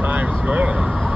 time is going.